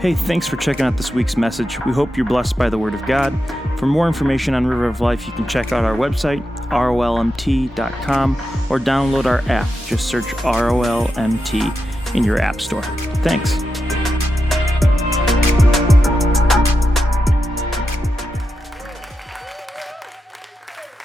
Hey, thanks for checking out this week's message. We hope you're blessed by the Word of God. For more information on River of Life, you can check out our website, rolmt.com, or download our app. Just search ROLMT in your App Store. Thanks.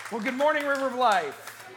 Well, good morning, River of Life.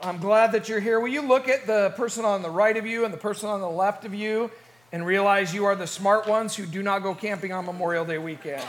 I'm glad that you're here. Will you look at the person on the right of you and the person on the left of you and realize you are the smart ones who do not go camping on Memorial Day weekend.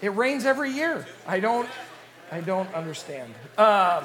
it rains every year. I don't, I don't understand. Um,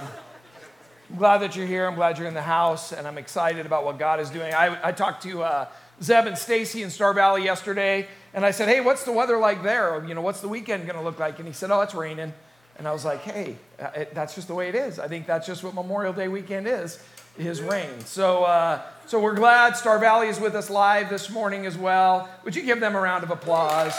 I'm glad that you're here. I'm glad you're in the house, and I'm excited about what God is doing. I, I talked to uh, Zeb and Stacy in Star Valley yesterday, and I said, "Hey, what's the weather like there? You know, what's the weekend going to look like?" And he said, "Oh, it's raining." And I was like, "Hey, uh, it, that's just the way it is. I think that's just what Memorial Day weekend is." His reign. So, uh, so we're glad Star Valley is with us live this morning as well. Would you give them a round of applause?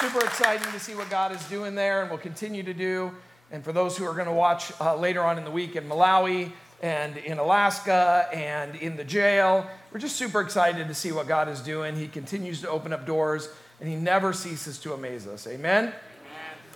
Super exciting to see what God is doing there and will continue to do. And for those who are going to watch uh, later on in the week in Malawi and in Alaska and in the jail, we're just super excited to see what God is doing. He continues to open up doors and He never ceases to amaze us. Amen.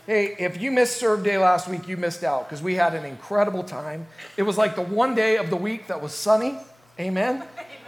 Hey, if you missed Serve Day last week, you missed out because we had an incredible time. It was like the one day of the week that was sunny. Amen.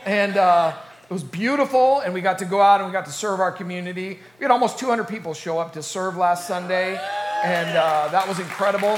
And uh, it was beautiful, and we got to go out and we got to serve our community. We had almost 200 people show up to serve last Sunday, and uh, that was incredible.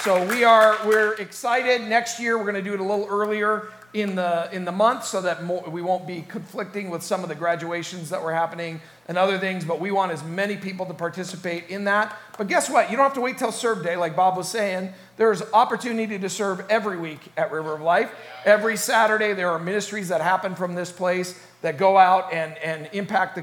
So we are we're excited. Next year, we're going to do it a little earlier in the in the month so that more, we won't be conflicting with some of the graduations that were happening and other things but we want as many people to participate in that. But guess what? You don't have to wait till serve day like bob was saying. There's opportunity to serve every week at river of life. Every saturday there are ministries that happen from this place that go out and, and impact the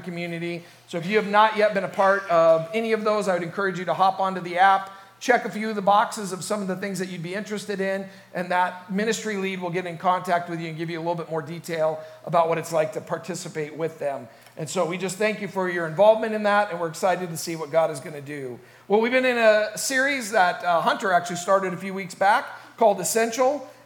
community. So if you have not yet been a part of any of those i would encourage you to hop onto the app check a few of the boxes of some of the things that you'd be interested in, and that ministry lead will get in contact with you and give you a little bit more detail about what it's like to participate with them. And so we just thank you for your involvement in that, and we're excited to see what God is going to do. Well, we've been in a series that uh, Hunter actually started a few weeks back called Essential,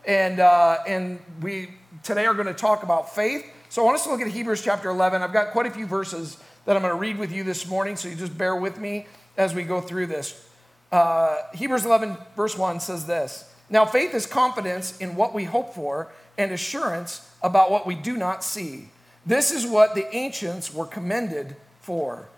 and, uh, and we today are going to talk about faith. So I want us to look at Hebrews chapter 11. I've got quite a few verses that I'm going to read with you this morning, so you just bear with me as we go through this. Uh, Hebrews 11, verse 1 says this Now faith is confidence in what we hope for and assurance about what we do not see. This is what the ancients were commended for.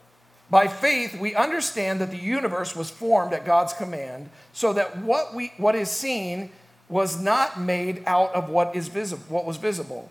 By faith, we understand that the universe was formed at God's command, so that what, we, what is seen was not made out of what, is visible, what was visible.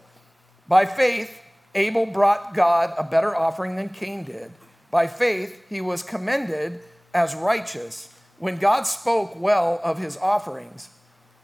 By faith, Abel brought God a better offering than Cain did. By faith, he was commended as righteous when God spoke well of his offerings.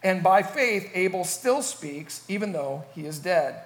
And by faith, Abel still speaks, even though he is dead.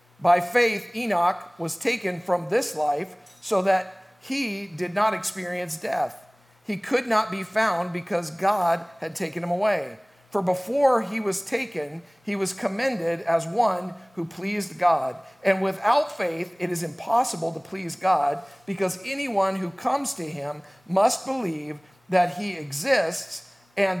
By faith, Enoch was taken from this life so that he did not experience death. He could not be found because God had taken him away. For before he was taken, he was commended as one who pleased God. And without faith, it is impossible to please God because anyone who comes to him must believe that he exists and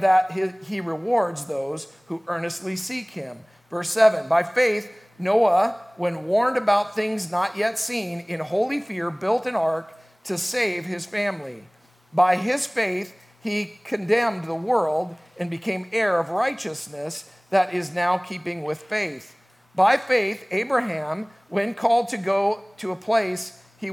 that he, rewards those who earnestly seek him. Verse 7 By faith, Noah, when warned about things not yet seen, in holy fear built an ark to save his family. By his faith, he condemned the world and became heir of righteousness that is now keeping with faith. By faith, Abraham, when called to go to a place he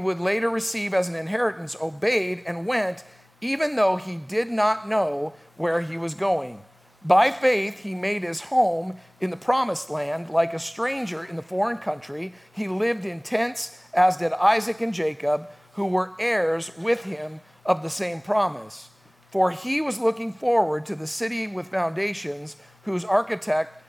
would later receive as an inheritance, obeyed and went even though he did not know where he was going. By faith, he made his home in the promised land like a stranger in the foreign country. He lived in tents, as did Isaac and Jacob, who were heirs with him of the same promise. For he was looking forward to the city with foundations, whose architect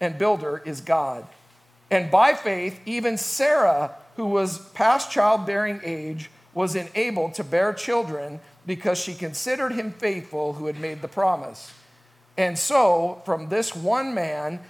and builder is God. And by faith, even Sarah, who was past childbearing age, was enabled to bear children because she considered him faithful who had made the promise. And so, from this one man,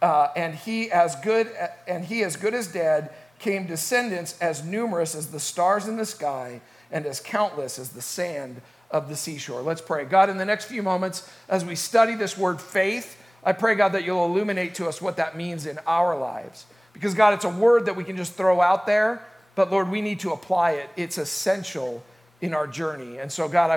uh, and he as good and he as good as dead, came descendants as numerous as the stars in the sky and as countless as the sand of the seashore. Let's pray. God, in the next few moments, as we study this word faith, I pray, God, that you'll illuminate to us what that means in our lives. Because, God, it's a word that we can just throw out there, but Lord, we need to apply it. It's essential in our journey. And so, God, I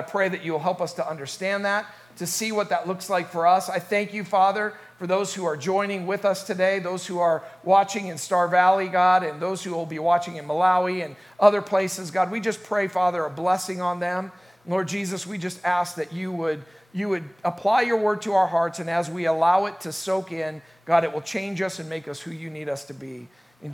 pray that you'll help us to understand that, to see what that looks like for us. I thank you, Father, for those who are joining with us today, those who are watching in Star Valley, God, and those who will be watching in Malawi and other places. God, we just pray, Father, a blessing on them. Lord Jesus, we just ask that you would, you would apply your word to our hearts, and as we allow it to soak in, God, it will change us and make us who you need us to be. In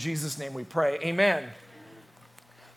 Jesus' name we pray. Amen.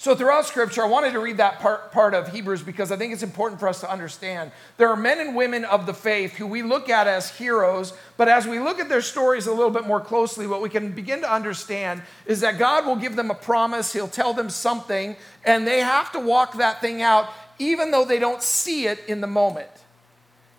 So, throughout Scripture, I wanted to read that part, part of Hebrews because I think it's important for us to understand. There are men and women of the faith who we look at as heroes, but as we look at their stories a little bit more closely, what we can begin to understand is that God will give them a promise, He'll tell them something, and they have to walk that thing out even though they don't see it in the moment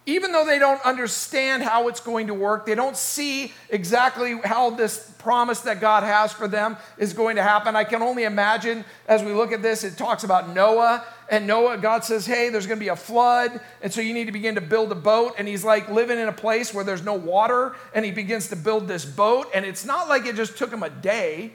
even though they don't understand how it's going to work, they don't see exactly how this promise that God has for them is going to happen. I can only imagine as we look at this, it talks about Noah. And Noah, God says, Hey, there's going to be a flood. And so you need to begin to build a boat. And he's like living in a place where there's no water. And he begins to build this boat. And it's not like it just took him a day.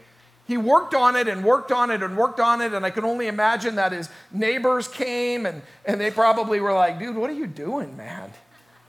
He worked on it and worked on it and worked on it. And I can only imagine that his neighbors came and, and they probably were like, dude, what are you doing, man?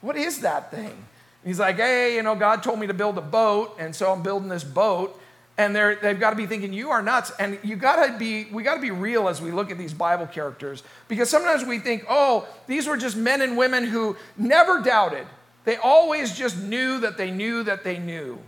What is that thing? And he's like, hey, you know, God told me to build a boat. And so I'm building this boat. And they're, they've got to be thinking, you are nuts. And you got to be, we got to be real as we look at these Bible characters. Because sometimes we think, oh, these were just men and women who never doubted. They always just knew that they knew that they knew.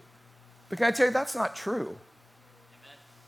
But can I tell you, that's not true.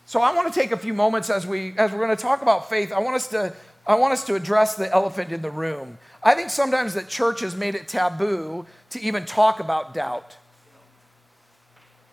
So I want to take a few moments as we as we're going to talk about faith. I want us to I want us to address the elephant in the room. I think sometimes that church has made it taboo to even talk about doubt.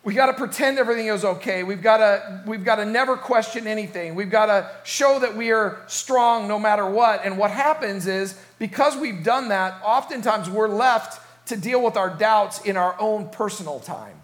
We got to pretend everything is okay. We've got to we've got to never question anything. We've got to show that we are strong no matter what. And what happens is because we've done that, oftentimes we're left to deal with our doubts in our own personal time.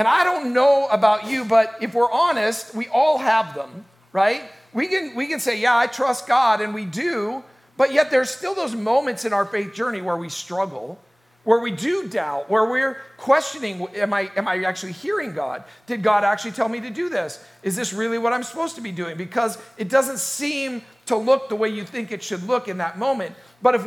And I don't know about you, but if we're honest, we all have them, right? We can, we can say, yeah, I trust God, and we do, but yet there's still those moments in our faith journey where we struggle, where we do doubt, where we're questioning, am I, am I actually hearing God? Did God actually tell me to do this? Is this really what I'm supposed to be doing? Because it doesn't seem to look the way you think it should look in that moment. But if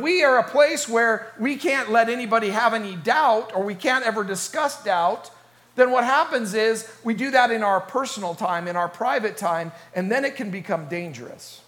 we are a place where we can't let anybody have any doubt or we can't ever discuss doubt, then what happens is we do that in our personal time, in our private time, and then it can become dangerous.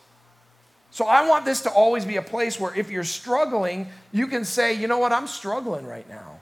So I want this to always be a place where if you're struggling, you can say, you know what, I'm struggling right now.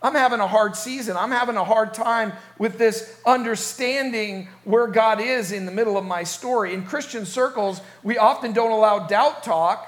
I'm having a hard season. I'm having a hard time with this understanding where God is in the middle of my story. In Christian circles, we often don't allow doubt talk,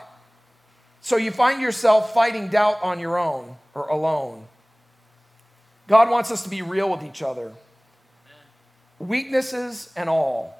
so you find yourself fighting doubt on your own or alone. God wants us to be real with each other. Weaknesses and all,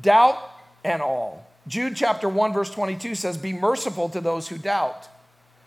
doubt and all. Jude chapter 1, verse 22 says, Be merciful to those who doubt.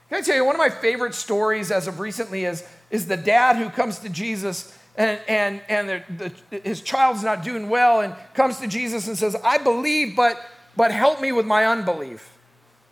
Can I tell you, one of my favorite stories as of recently is, is the dad who comes to Jesus and, and, and the, the, his child's not doing well and comes to Jesus and says, I believe, but, but help me with my unbelief.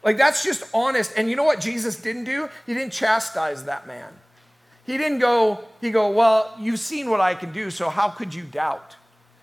Like, that's just honest. And you know what Jesus didn't do? He didn't chastise that man. He didn't go, he go, well, you've seen what I can do, so how could you doubt?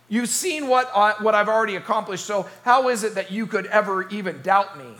You've seen what, I, what I've already accomplished, so how is it that you could ever even doubt me?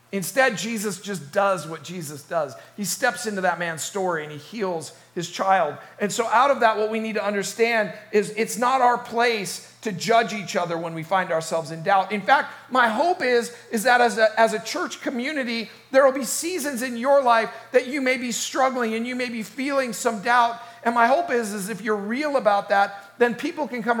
Instead, Jesus just does what Jesus does. He steps into that man's story and he heals his child. And so, out of that, what we need to understand is it's not our place to judge each other when we find ourselves in doubt. In fact, my hope is, is that as a, as a church community, there will be seasons in your life that you may be struggling and you may be feeling some doubt. And my hope is, is if you're real about that, then people can come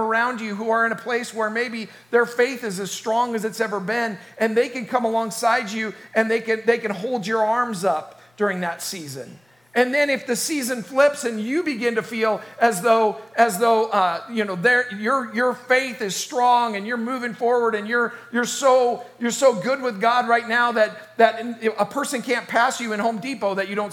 around you who are in a place where maybe their faith is as strong as it's ever been, and they can come alongside you and they can, they can hold your arms up during that season. And then if the season flips and you begin to feel as though, as though uh, you know, your, your faith is strong and you're moving forward and you're, you're, so, you're so good with God right now that, that a person can't pass you in Home Depot that you don't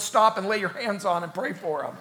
stop and lay your hands on and pray for them,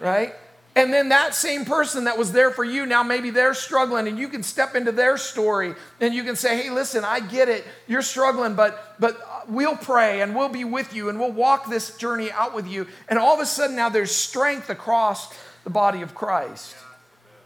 right? And then that same person that was there for you, now maybe they're struggling, and you can step into their story and you can say, Hey, listen, I get it. You're struggling, but, but we'll pray and we'll be with you and we'll walk this journey out with you. And all of a sudden, now there's strength across the body of Christ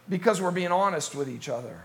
because we're being honest with each other.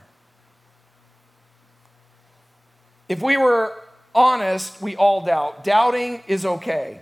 If we were honest, we all doubt. Doubting is okay.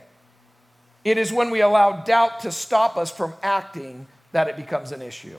It is when we allow doubt to stop us from acting that it becomes an issue.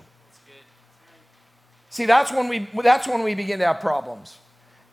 See, that's when we that's when we begin to have problems.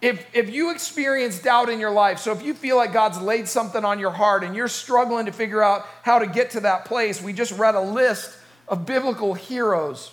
If, if you experience doubt in your life, so if you feel like God's laid something on your heart and you're struggling to figure out how to get to that place, we just read a list of biblical heroes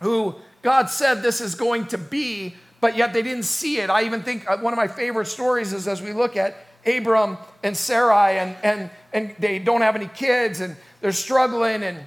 who God said this is going to be, but yet they didn't see it. I even think uh, one of my favorite stories is as we look at Abram and Sarai, and, and, and they don't have any kids, and they're struggling, and,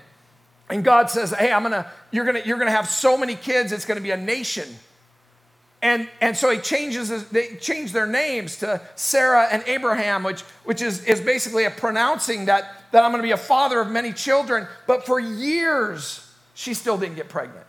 and God says, Hey, I'm gonna, you're gonna, you're gonna have so many kids, it's gonna be a nation. And, and so he changes, they change their names to Sarah and Abraham, which, which is, is basically a pronouncing that, that I'm going to be a father of many children. But for years, she still didn't get pregnant.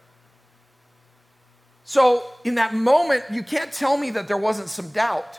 So in that moment, you can't tell me that there wasn't some doubt.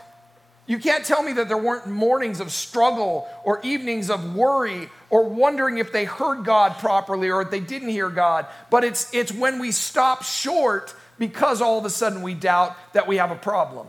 You can't tell me that there weren't mornings of struggle or evenings of worry or wondering if they heard God properly or if they didn't hear God. But it's, it's when we stop short because all of a sudden we doubt that we have a problem.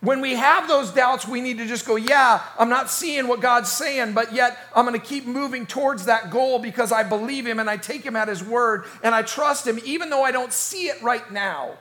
When we have those doubts, we need to just go, Yeah, I'm not seeing what God's saying, but yet I'm going to keep moving towards that goal because I believe Him and I take Him at His word and I trust Him, even though I don't see it right now.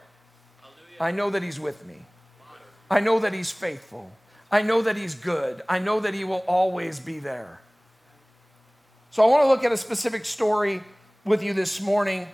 I know that He's with me. I know that He's faithful. I know that He's good. I know that He will always be there. So I want to look at a specific story with you this morning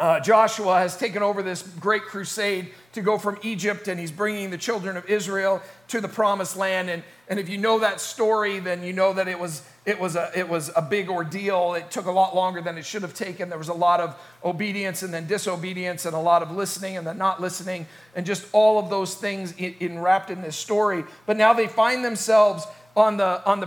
uh, Joshua has taken over this great crusade to go from Egypt and he's bringing the children of Israel to the promised land. And, and if you know that story, then you know that it was, it, was a, it was a big ordeal. It took a lot longer than it should have taken. There was a lot of obedience and then disobedience and a lot of listening and then not listening and just all of those things in, in wrapped in this story. But now they find themselves on the, on the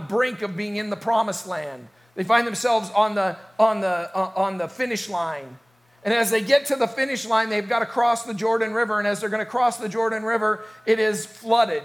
brink of being in the promised land. They find themselves on the, on the, uh, on the finish line. And as they get to the finish line, they've got to cross the Jordan River. And as they're going to cross the Jordan River, it is flooded.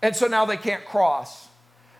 And so now they can't cross.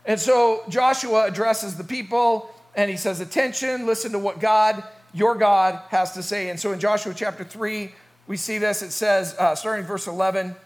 And so Joshua addresses the people and he says, Attention, listen to what God, your God, has to say. And so in Joshua chapter 3, we see this. It says, uh, starting verse 11,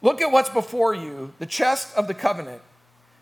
Look at what's before you, the chest of the covenant.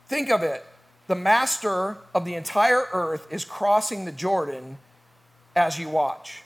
Think of it. The master of the entire earth is crossing the Jordan as you watch.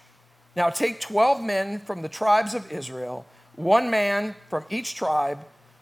Now take 12 men from the tribes of Israel, one man from each tribe.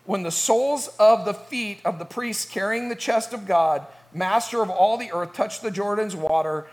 When the soles of the feet of the priests carrying the chest of God, master of all the earth, touch the Jordan's water,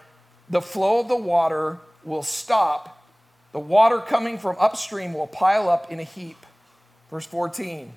the flow of the water will stop. The water coming from upstream will pile up in a heap. Verse 14.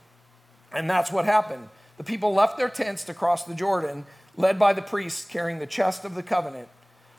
And that's what happened. The people left their tents to cross the Jordan, led by the priests carrying the chest of the covenant.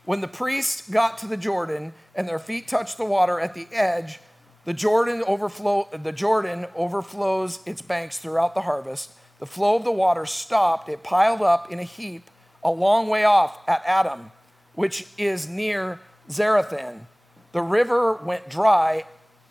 When the priests got to the Jordan and their feet touched the water at the edge, the Jordan, overflow, the Jordan overflows its banks throughout the harvest. The flow of the water stopped. It piled up in a heap a long way off at Adam, which is near Zarethan. The river went dry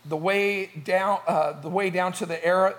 the way down, uh, the way down to the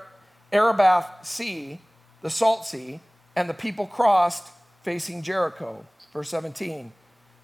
Arabah Sea, the Salt Sea, and the people crossed facing Jericho. Verse 17.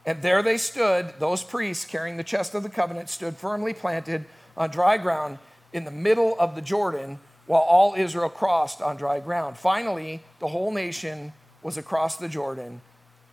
And there they stood, those priests carrying the chest of the covenant stood firmly planted on dry ground in the middle of the Jordan while all Israel crossed on dry ground. Finally, the whole nation was across the Jordan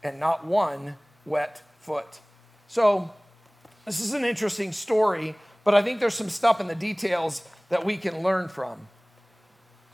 and not one wet foot. So, this is an interesting story, but I think there's some stuff in the details that we can learn from.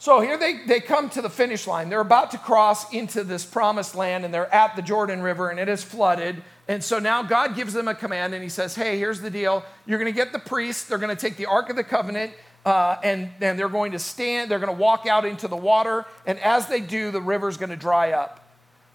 So here they, they come to the finish line. They're about to cross into this promised land and they're at the Jordan River and it is flooded. And so now God gives them a command and he says, Hey, here's the deal. You're going to get the priests, they're going to take the Ark of the Covenant, uh, and, and they're going to stand, they're going to walk out into the water. And as they do, the river's going to dry up.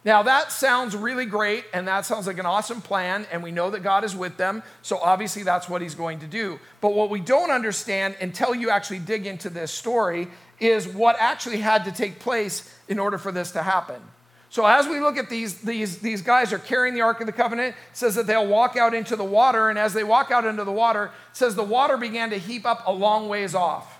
Now, that sounds really great, and that sounds like an awesome plan, and we know that God is with them, so obviously that's what He's going to do. But what we don't understand until you actually dig into this story is what actually had to take place in order for this to happen. So as we look at these, these, these guys are carrying the Ark of the Covenant, says that they'll walk out into the water, and as they walk out into the water, says the water began to heap up a long ways off.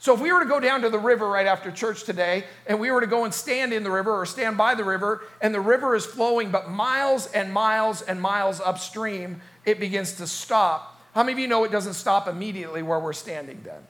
So if we were to go down to the river right after church today, and we were to go and stand in the river or stand by the river, and the river is flowing, but miles and miles and miles upstream, it begins to stop. How many of you know it doesn't stop immediately where we're standing then?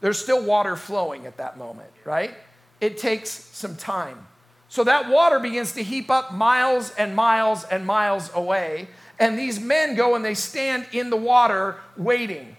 There's still water flowing at that moment, right? It takes some time. So that water begins to heap up miles and miles and miles away. And these men go and they stand in the water waiting.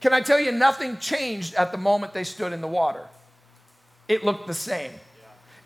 Can I tell you, nothing changed at the moment they stood in the water? It looked the same.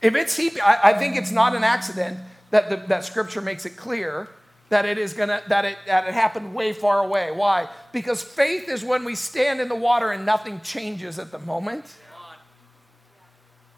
If it's heaping, I, I think it's not an accident that, the, that scripture makes it clear that it is gonna that it that it happened way far away. Why? Because faith is when we stand in the water and nothing changes at the moment,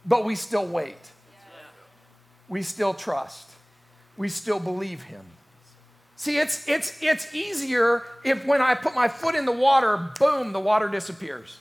but we still wait we still trust. We still believe him. See, it's, it's, it's easier if when I put my foot in the water, boom, the water disappears.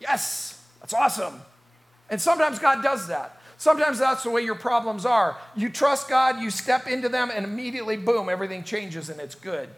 Yes, that's awesome. And sometimes God does that. Sometimes that's the way your problems are. You trust God, you step into them, and immediately, boom, everything changes and it's good.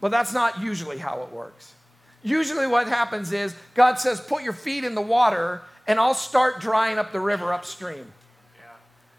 But that's not usually how it works. Usually, what happens is God says, Put your feet in the water, and I'll start drying up the river upstream.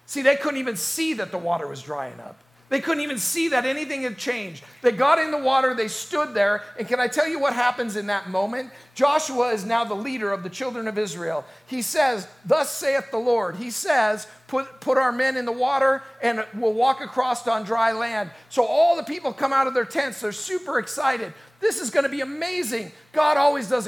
See, they couldn't even see that the water was drying up. They couldn't even see that anything had changed. They got in the water, they stood there, and can I tell you what happens in that moment? Joshua is now the leader of the children of Israel. He says, Thus saith the Lord. He says, Put, put our men in the water and we'll walk across on dry land. So all the people come out of their tents. They're super excited. This is going to be amazing. God always does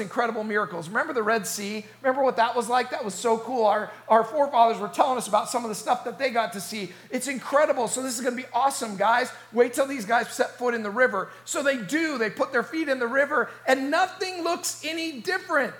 incredible miracles. Remember the Red Sea? Remember what that was like? That was so cool. Our, our forefathers were telling us about some of the stuff that they got to see. It's incredible. So, this is going to be awesome, guys. Wait till these guys set foot in the river. So, they do. They put their feet in the river, and nothing looks any different.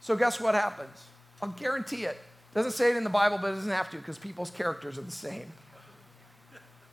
So, guess what happens? I'll guarantee it. Doesn't say it in the Bible, but it doesn't have to because people's characters are the same.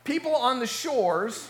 People on the shores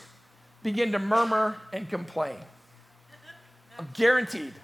begin to murmur and complain. Guaranteed.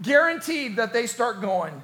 Guaranteed that they start going,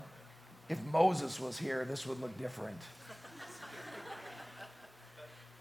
if Moses was here, this would look different.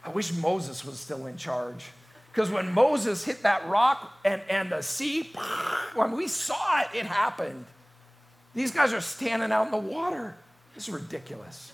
I wish Moses was still in charge. Because when Moses hit that rock and, and the sea, when we saw it, it happened. These guys are standing out in the water. This is ridiculous.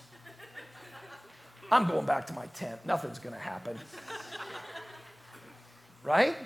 I'm going back to my tent. Nothing's going to happen. Right?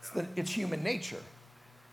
It's, the, it's human nature.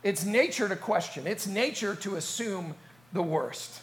It's nature to question, it's nature to assume the worst.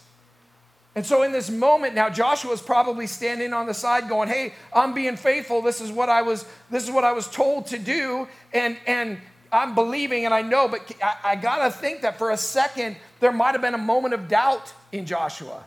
And so in this moment now Joshua's probably standing on the side going, "Hey, I'm being faithful. This is what I was this is what I was told to do and and I'm believing and I know, but I, I got to think that for a second there might have been a moment of doubt in Joshua.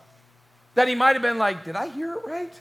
That he might have been like, "Did I hear it right?"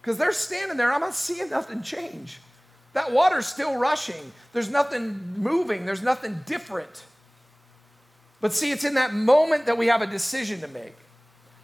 Because they're standing there, I'm not seeing nothing change. That water's still rushing. There's nothing moving, there's nothing different. But see, it's in that moment that we have a decision to make.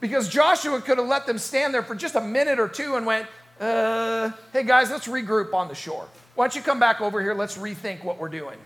Because Joshua could have let them stand there for just a minute or two and went, uh, hey guys, let's regroup on the shore. Why don't you come back over here? Let's rethink what we're doing.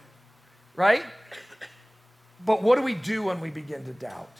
Right? But what do we do when we begin to doubt?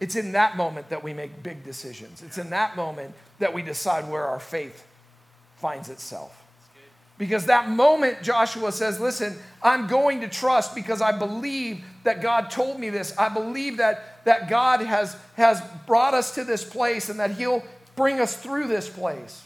It's in that moment that we make big decisions. It's in that moment that we decide where our faith finds itself. Because that moment, Joshua says, Listen, I'm going to trust because I believe that God told me this. I believe that, that God has, has brought us to this place and that He'll bring us through this place.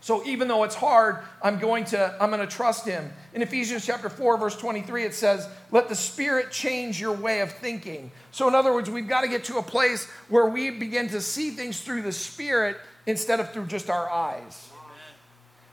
So even though it's hard, I'm going to I'm going to trust him. In Ephesians chapter 4 verse 23 it says, "Let the Spirit change your way of thinking." So in other words, we've got to get to a place where we begin to see things through the Spirit instead of through just our eyes.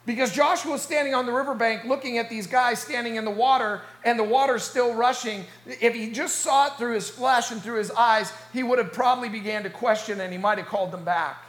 Because Joshua was standing on the riverbank looking at these guys standing in the water, and the water's still rushing. If he just saw it through his flesh and through his eyes, he would have probably began to question and he might have called them back.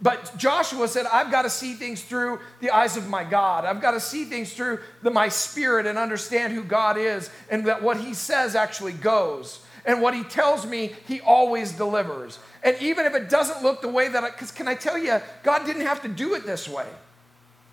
But Joshua said, I've got to see things through the eyes of my God. I've got to see things through the, my spirit and understand who God is and that what he says actually goes. And what he tells me, he always delivers. And even if it doesn't look the way that I, because can I tell you, God didn't have to do it this way.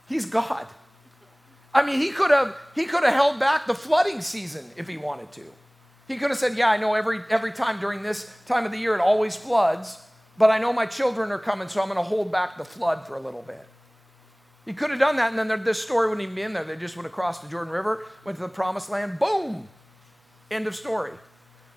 He's God. I mean, he could have he could have held back the flooding season if he wanted to. He could have said, "Yeah, I know every every time during this time of the year it always floods." but I know my children are coming, so I'm going to hold back the flood for a little bit. He could have done that, and then this story wouldn't even be in there. They just would have crossed the Jordan River, went to the promised land, boom, end of story.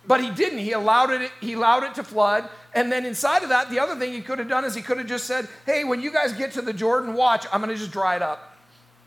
But he didn't. He allowed it, he allowed it to flood. And then inside of that, the other thing he could have done is he could have just said, Hey, when you guys get to the Jordan, watch, I'm gonna just dry it up.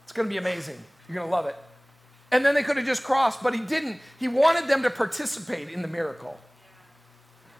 It's gonna be amazing. You're gonna love it. And then they could have just crossed, but he didn't. He wanted them to participate in the miracle.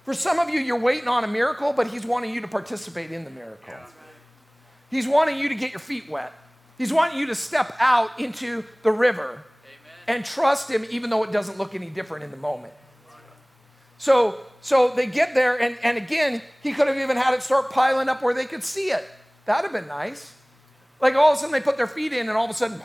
For some of you, you're waiting on a miracle, but he's wanting you to participate in the miracle. He's wanting you to get your feet wet. He's wanting you to step out into the river and trust him even though it doesn't look any different in the moment. So, so they get there, and, and again, he could have even had it start piling up where they could see it. That'd have been nice. Like all of a sudden they put their feet in, and all of a sudden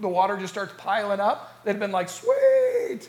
the water just starts piling up. They'd have been like, sweet.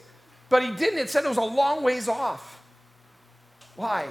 But he didn't. It said it was a long ways off. Why?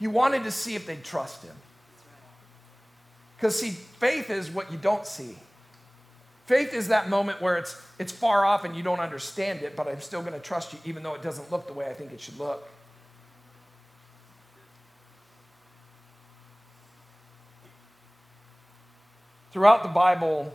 He wanted to see if they'd trust him. Because, see, faith is what you don't see. Faith is that moment where it's, it's far off and you don't understand it, but I'm still going to trust you even though it doesn't look the way I think it should look. Throughout the Bible,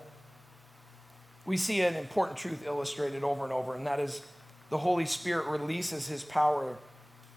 we see an important truth illustrated over and over, and that is the Holy Spirit releases his power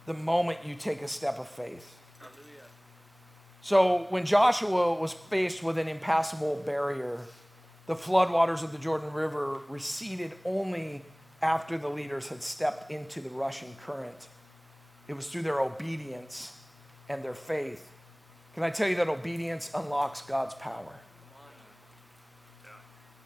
the moment you take a step of faith. So when Joshua was faced with an impassable barrier, the floodwaters of the Jordan River receded only after the leaders had stepped into the rushing current. It was through their obedience and their faith. Can I tell you that obedience unlocks God's power?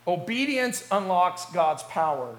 Obedience unlocks God's power.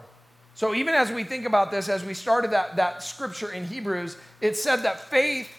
So, even as we think about this, as we started that, that scripture in Hebrews, it said that faith,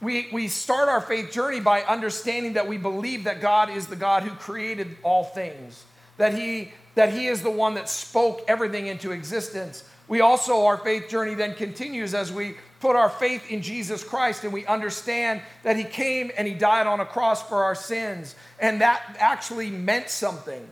we, we start our faith journey by understanding that we believe that God is the God who created all things that he, that he is the one that spoke everything into existence. We also, our faith journey then continues as we put our faith in Jesus Christ and we understand that he came and he died on a cross for our sins. And that actually meant something.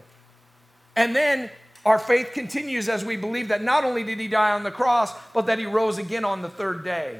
And then our faith continues as we believe that not only did he die on the cross, but that he rose again on the third day.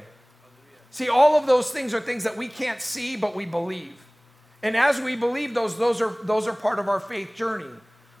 See, all of those things are things that we can't see, but we believe. And as we believe those, those are, those are part of our faith journey.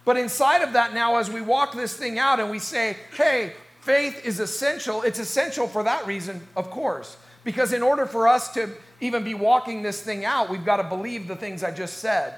But inside of that, now, as we walk this thing out and we say, hey, faith is essential, it's essential for that reason, of course. Because in order for us to even be walking this thing out, we've got to believe the things I just said.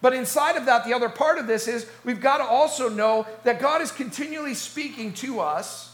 But inside of that, the other part of this is we've got to also know that God is continually speaking to us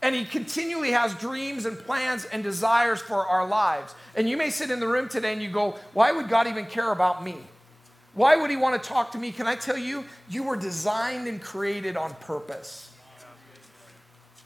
and He continually has dreams and plans and desires for our lives. And you may sit in the room today and you go, Why would God even care about me? Why would he want to talk to me? Can I tell you, you were designed and created on purpose.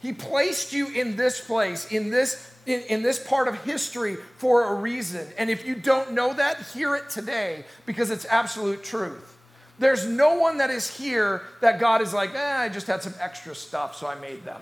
He placed you in this place, in this, in, in, this part of history for a reason. And if you don't know that, hear it today because it's absolute truth. There's no one that is here that God is like, eh, I just had some extra stuff, so I made them.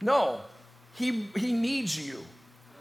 No, He, he needs you.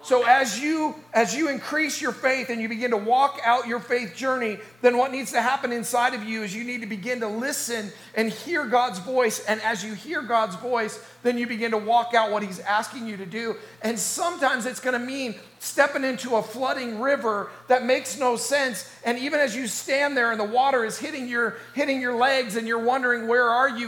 So as you as you increase your faith and you begin to walk out your faith journey, then what needs to happen inside of you is you need to begin to listen and hear God's voice. And as you hear God's voice, then you begin to walk out what he's asking you to do. And sometimes it's going to mean stepping into a flooding river that makes no sense. And even as you stand there and the water is hitting your hitting your legs and you're wondering where are you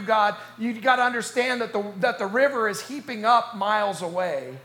God, You've got to understand that the that the river is heaping up miles away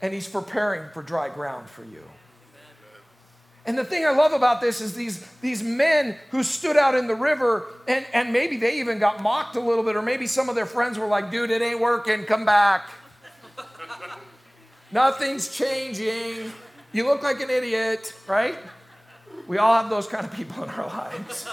and he's preparing for dry ground for you. And the thing I love about this is these, these men who stood out in the river, and, and maybe they even got mocked a little bit, or maybe some of their friends were like, dude, it ain't working, come back. Nothing's changing. You look like an idiot, right? We all have those kind of people in our lives.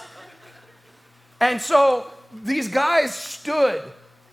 And so these guys stood,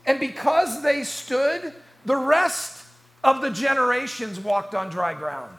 and because they stood, the rest of the generations walked on dry ground.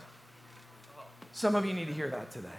Some of you need to hear that today.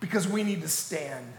Because we need to stand.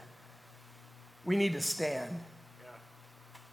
We need to stand.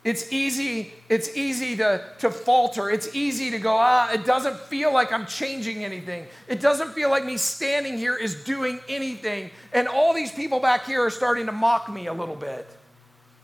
It's easy, it's easy to, to falter. It's easy to go, ah, it doesn't feel like I'm changing anything. It doesn't feel like me standing here is doing anything. And all these people back here are starting to mock me a little bit.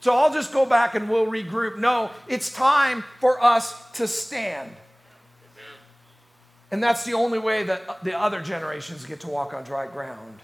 So I'll just go back and we'll regroup. No, it's time for us to stand. And that's the only way that the other generations get to walk on dry ground,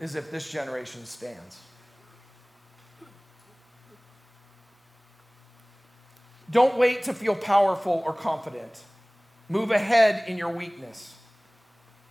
is if this generation stands. Don't wait to feel powerful or confident. Move ahead in your weakness,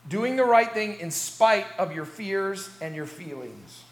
doing the right thing in spite of your fears and your feelings.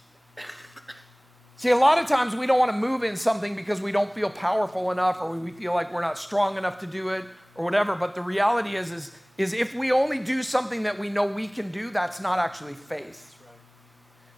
See, a lot of times we don't want to move in something because we don't feel powerful enough or we feel like we're not strong enough to do it or whatever. But the reality is, is, is if we only do something that we know we can do, that's not actually faith.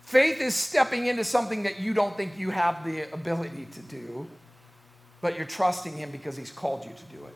Faith is stepping into something that you don't think you have the ability to do, but you're trusting Him because He's called you to do it.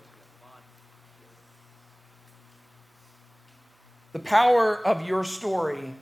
The power of your story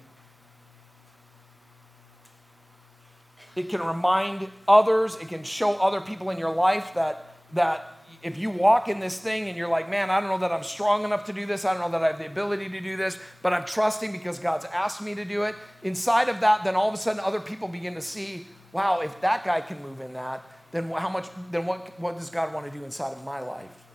It can remind others, it can show other people in your life that, that if you walk in this thing and you're like, man, I don't know that I'm strong enough to do this, I don't know that I have the ability to do this, but I'm trusting because God's asked me to do it. Inside of that, then all of a sudden other people begin to see, wow, if that guy can move in that, then how much, then what, what does God want to do inside of my life?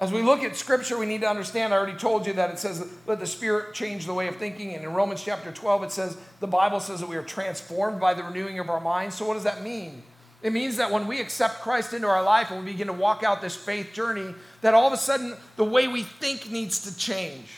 As we look at scripture, we need to understand. I already told you that it says, let the Spirit change the way of thinking. And in Romans chapter 12, it says, the Bible says that we are transformed by the renewing of our minds. So, what does that mean? It means that when we accept Christ into our life and we begin to walk out this faith journey, that all of a sudden the way we think needs to change.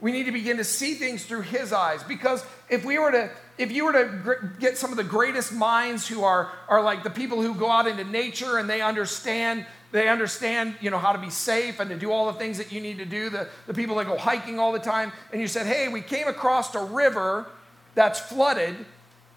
We need to begin to see things through His eyes. Because if we were to, if you were to get some of the greatest minds who are, are like the people who go out into nature and they understand they understand, you know, how to be safe and to do all the things that you need to do. The, the people that go hiking all the time. And you said, hey, we came across a river that's flooded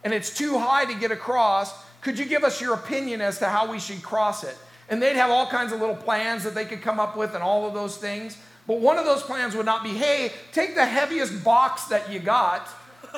and it's too high to get across. Could you give us your opinion as to how we should cross it? And they'd have all kinds of little plans that they could come up with and all of those things. But one of those plans would not be, hey, take the heaviest box that you got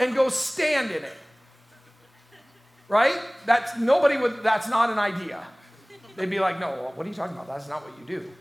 and go stand in it. Right? That's nobody would that's not an idea. They'd be like, no, what are you talking about? That's not what you do.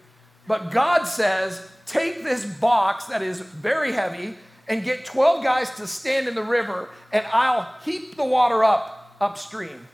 But God says, take this box that is very heavy and get 12 guys to stand in the river, and I'll heap the water up upstream,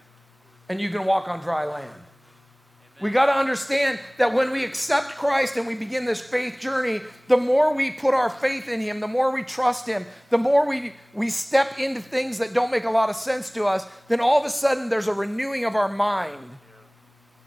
and you can walk on dry land. We got to understand that when we accept Christ and we begin this faith journey, the more we put our faith in Him, the more we trust Him, the more we, we step into things that don't make a lot of sense to us, then all of a sudden there's a renewing of our mind.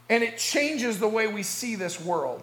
And it changes the way we see this world.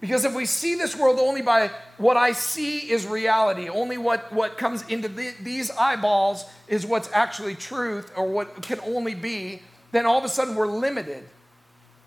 Because if we see this world only by what I see is reality, only what, what comes into the, these eyeballs is what's actually truth or what can only be, then all of a sudden we're limited.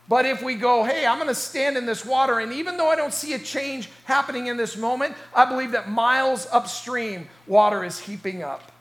But if we go, hey, I'm going to stand in this water, and even though I don't see a change happening in this moment, I believe that miles upstream, water is heaping up.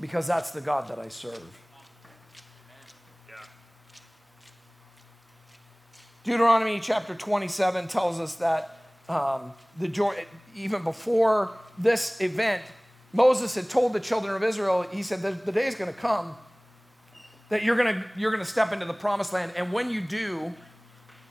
Because that's the God that I serve. Deuteronomy chapter 27 tells us that um, the even before this event, Moses had told the children of Israel, he said, the, the day is going to come that you're going to you're going to step into the promised land. And when you do,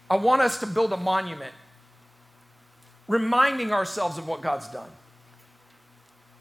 I want us to build a monument reminding ourselves of what God's done.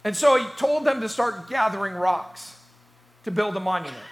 And so he told them to start gathering rocks to build a monument.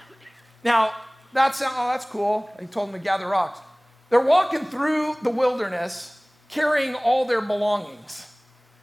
Now, that's, oh, that's cool. He told them to gather rocks. They're walking through the wilderness carrying all their belongings.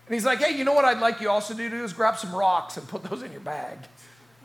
And he's like, hey, you know what I'd like you also to do is grab some rocks and put those in your bag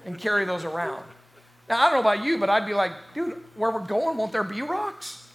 and carry those around. Now, I don't know about you, but I'd be like, dude, where we're going, won't there be rocks?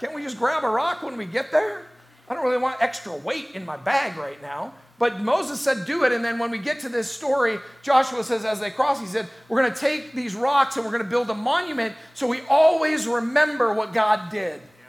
Can't we just grab a rock when we get there? I don't really want extra weight in my bag right now. But Moses said, do it. And then when we get to this story, Joshua says, as they cross, he said, we're going to take these rocks and we're going to build a monument so we always remember what God did. Yeah.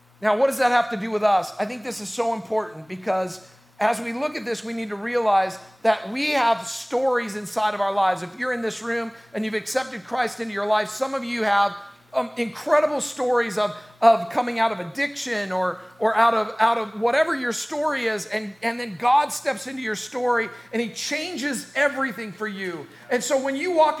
Now, what does that have to do with us? I think this is so important because as we look at this, we need to realize that we have stories inside of our lives. If you're in this room and you've accepted Christ into your life, some of you have um, incredible stories of, of coming out of addiction or, or out, of, out of whatever your story is. And, and then God steps into your story and He changes everything for you. And so when you walk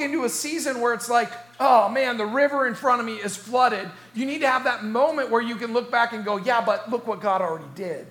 into a season where it's like, oh man, the river in front of me is flooded, you need to have that moment where you can look back and go, yeah, but look what God already did.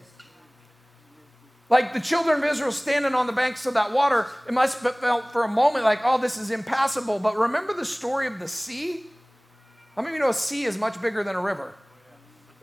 Like the children of Israel standing on the banks of that water, it must have felt for a moment like, oh, this is impassable. But remember the story of the sea? How many of you know a sea is much bigger than a river?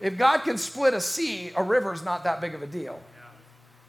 If God can split a sea, a river is not that big of a deal.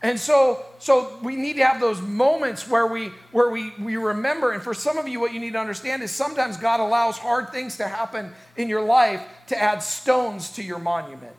And so, so we need to have those moments where we where we, we remember. And for some of you, what you need to understand is sometimes God allows hard things to happen in your life to add stones to your monument.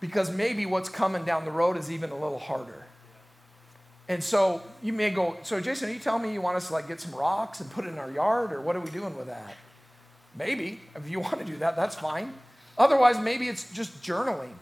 Because maybe what's coming down the road is even a little harder. And so you may go, so Jason, are you telling me you want us to like get some rocks and put it in our yard, or what are we doing with that? Maybe. If you want to do that, that's fine. Otherwise, maybe it's just journaling.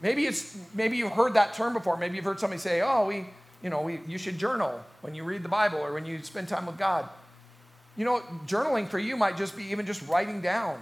Maybe it's maybe you've heard that term before. Maybe you've heard somebody say, "Oh, we, you know, we, you should journal when you read the Bible or when you spend time with God." You know, journaling for you might just be even just writing down.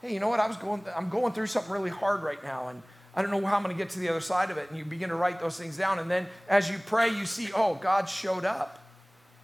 Hey, you know what? I was going I'm going through something really hard right now and I don't know how I'm going to get to the other side of it and you begin to write those things down and then as you pray you see, "Oh, God showed up."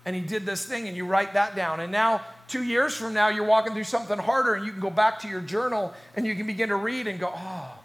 And he did this thing and you write that down. And now 2 years from now you're walking through something harder and you can go back to your journal and you can begin to read and go, "Oh,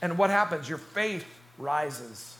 and what happens? Your faith rises,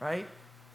right?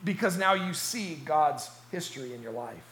Because now you see God's history in your life.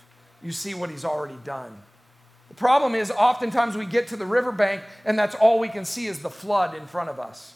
You see what He's already done. The problem is, oftentimes we get to the riverbank and that's all we can see is the flood in front of us.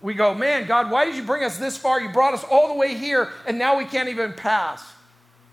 We go, man, God, why did you bring us this far? You brought us all the way here and now we can't even pass.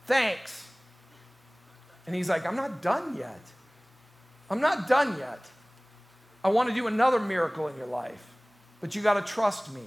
Thanks. And He's like, I'm not done yet. I'm not done yet. I want to do another miracle in your life but you got to trust me.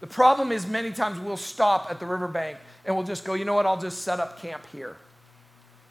The problem is, many times we'll stop at the riverbank and we'll just go, you know what, I'll just set up camp here.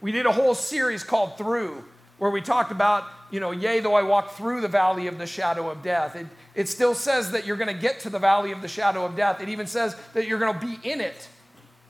We did a whole series called Through, where we talked about, you know, yea, though I walk through the valley of the shadow of death. It, it still says that you're going to get to the valley of the shadow of death. It even says that you're going to be in it,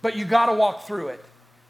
but you got to walk through it.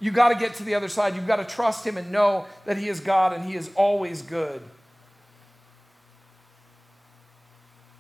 You got to get to the other side. You've got to trust Him and know that He is God and He is always good.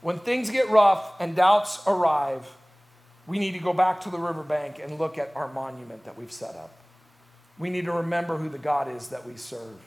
When things get rough and doubts arrive, we need to go back to the riverbank and look at our monument that we've set up. We need to remember who the God is that we serve.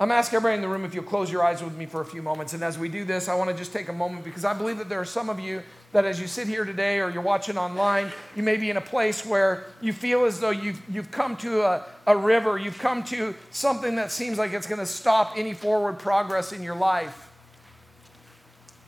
I'm asking everybody in the room if you'll close your eyes with me for a few moments. And as we do this, I want to just take a moment because I believe that there are some of you that as you sit here today or you're watching online, you may be in a place where you feel as though you've, you've come to a, a river, you've come to something that seems like it's going to stop any forward progress in your life.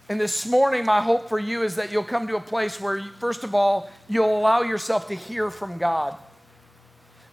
And this morning, my hope for you is that you'll come to a place where, you, first of all, you'll allow yourself to hear from God.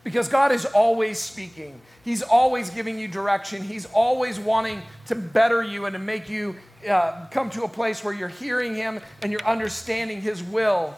Because God is always speaking, He's always giving you direction, He's always wanting to better you and to make you uh, come to a place where you're hearing Him and you're understanding His will.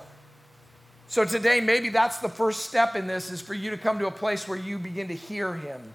So today, maybe that's the first step in this is for you to come to a place where you begin to hear Him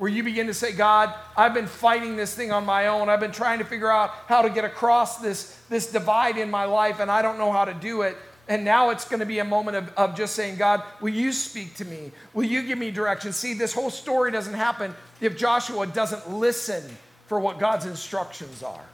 where you begin to say, God, I've been fighting this thing on my own. I've been trying to figure out how to get across this, this divide in my life, and I don't know how to do it. And now it's going to be a moment of, of just saying, God, will you speak to me? Will you give me direction? See, this whole story doesn't happen if Joshua doesn't listen for what God's instructions are.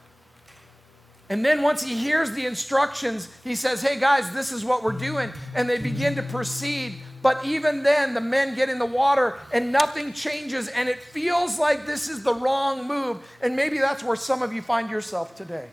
And then once he hears the instructions, he says, Hey guys, this is what we're doing. And they begin to proceed but even then, the men get in the water and nothing changes, and it feels like this is the wrong move. And maybe that's where some of you find yourself today.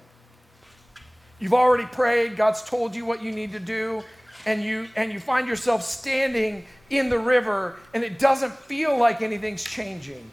You've already prayed, God's told you what you need to do, and you, and you find yourself standing in the river, and it doesn't feel like anything's changing.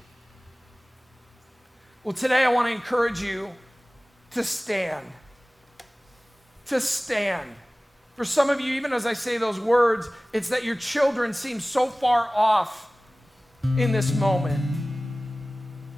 Well, today I want to encourage you to stand. To stand. For some of you, even as I say those words, it's that your children seem so far off in this moment.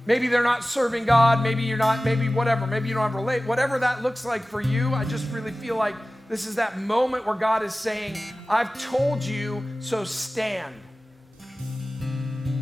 Maybe they're not serving God. Maybe you're not, maybe whatever. Maybe you don't have relate. Whatever that looks like for you, I just really feel like this is that moment where God is saying, I've told you, so stand.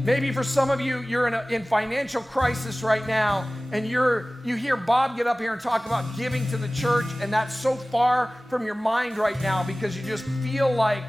Maybe for some of you, you're in, a, in financial crisis right now, and you're you hear Bob get up here and talk about giving to the church, and that's so far from your mind right now because you just feel like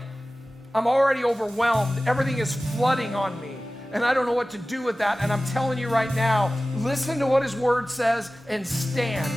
I'm already overwhelmed. Everything is flooding on me, and I don't know what to do with that. And I'm telling you right now, listen to what His Word says and stand.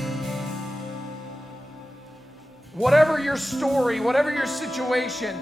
Whatever your story, whatever your situation,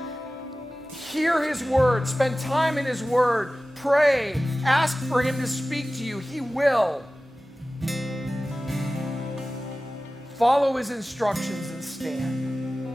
hear His Word, spend time in His Word Pray, ask for Him to speak to you. He will. Follow His instructions and stand.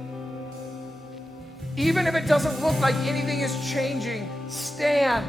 Even if it doesn't look like anything is changing, stand.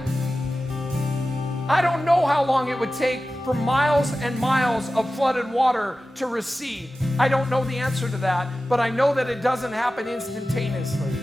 I don't know how long it would take for miles and miles of flooded water to recede. I don't know the answer to that, but I know that it doesn't happen instantaneously.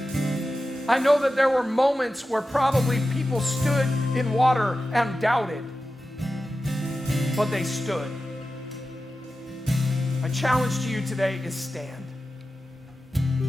I know that there were moments where probably people stood in water and doubted, but they stood. My challenge to you today is stand.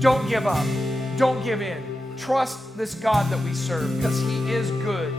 Don't give up. Don't give in. Trust this God that we serve because He is good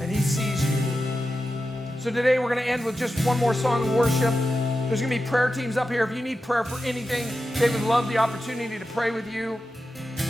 and He sees you. So today we're going to end with just one more song of worship. There's going to be prayer teams up here. If you need prayer for anything, they would love the opportunity to pray with you.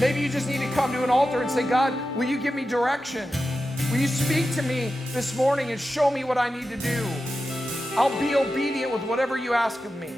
Maybe you just need to come to an altar and say, God, will you give me direction? Will you speak to me this morning and show me what I need to do? I'll be obedient with whatever you ask of me.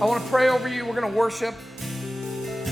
I want to pray over you. We're going to worship.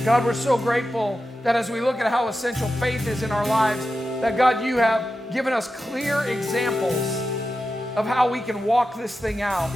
God, we're so grateful that as we look at how essential faith is in our lives, that God, you have given us clear examples of how we can walk this thing out.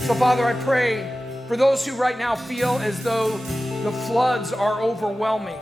So, Father, I pray for those who right now feel as though the floods are overwhelming.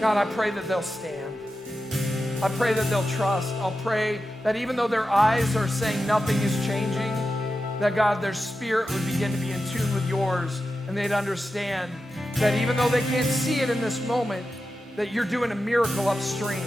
God, I pray that they'll stand. I pray that they'll trust. I'll pray that even though their eyes are saying nothing is changing, that God, their spirit would begin to be in tune with yours and they'd understand that even though they can't see it in this moment, that you're doing a miracle upstream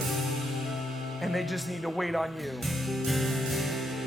and they just need to wait on you.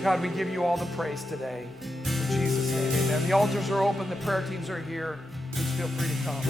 God, we give you all the praise today. In Jesus' name, amen. The altars are open, the prayer teams are here. Please feel free to come.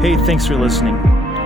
Hey, thanks for listening.